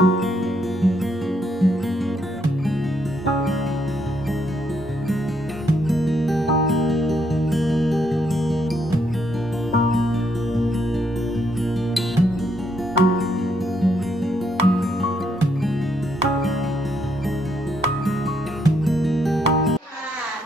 ค่ะ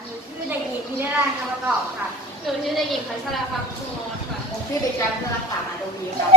หนูชื่อเด็กหญิงพินิราคำประกอบค่ะหนูชื่อเด็กหญิงพัชราภาคุโมทค่ะผมชื่อเด็กชายพลักษามาดวีครับ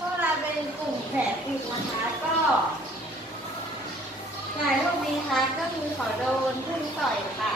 พวกเราเป็นกลุ่มแผลปิดนะคะก็งานะก็คือขอโดนพึ่งต่อยค่ะ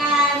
การ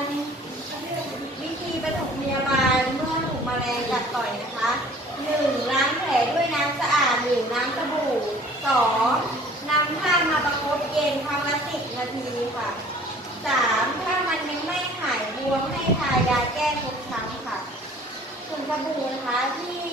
วิธีปฐมพยาบาลเมื่อถูกแมลงกัดต่อยนะคะหนึ่งล้างแผลด้วยน้ำสะอาดหรือน้ำสบู่สองนำผ้ามาประคบเย็นครั้งละสิบนาทีค่ะสามถ้ามันยังไม่หายบวมให้ทายาแก้ทุกครั้งค่ะส่วนสบู่นะคะที่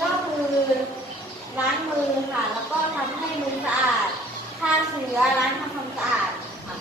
ก็คือล้างมือค่ะแล้วก็ทำให้มือสะอาด ฆ่าเชื้อล้างทำความสะอาดค่ะ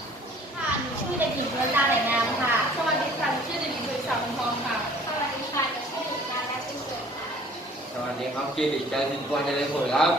ค่ะหนูชื่อเด็กหญิงเพื่อนตาไหลงามค่ะ สวัสดีค่ะหนูชื่อเด็กหญิงสุริสาพงทองค่ะ สวัสดีค่ะหนูชื่อเด็กชายแม่เป็นเกิดค่ะ สวัสดีครับชื่อเด็กชายสินควรเจริญผลครับ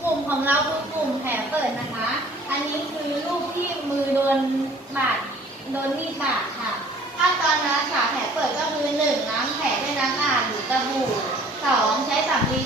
กลุ่มของเราคือกลุ่มแผลเปิดนะคะ อันนี้คือรูปที่มือโดนบาดโดนมีดบาดค่ะขั้นตอนการรักษาแผลเปิดก็คือหนึ่งล้างแผลด้วยน้ำอาดหรือสบู่สองใช้สำลี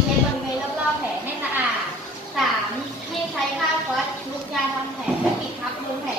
ให้ใช้ผ้าก๊อซลุกยาทำแผลปิดทับบนแผล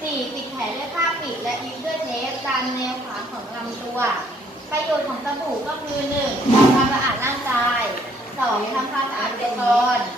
สี่ปิดแผลด้วยผ้าปิดและยึดด้วยเทปตามแนวขวาของลำตัว ประโยชน์ของสบู่ก็คือหนึ่งทำความสะอาดร่างกายสองทำความสะอาดอุปกรณ์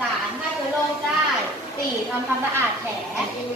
สามฆ่าเชื้อโรคได้สี่ทำความสะอาดแผล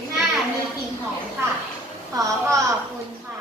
ห้ามีกลิ่นหอมค่ะ ขอขอบคุณค่ะ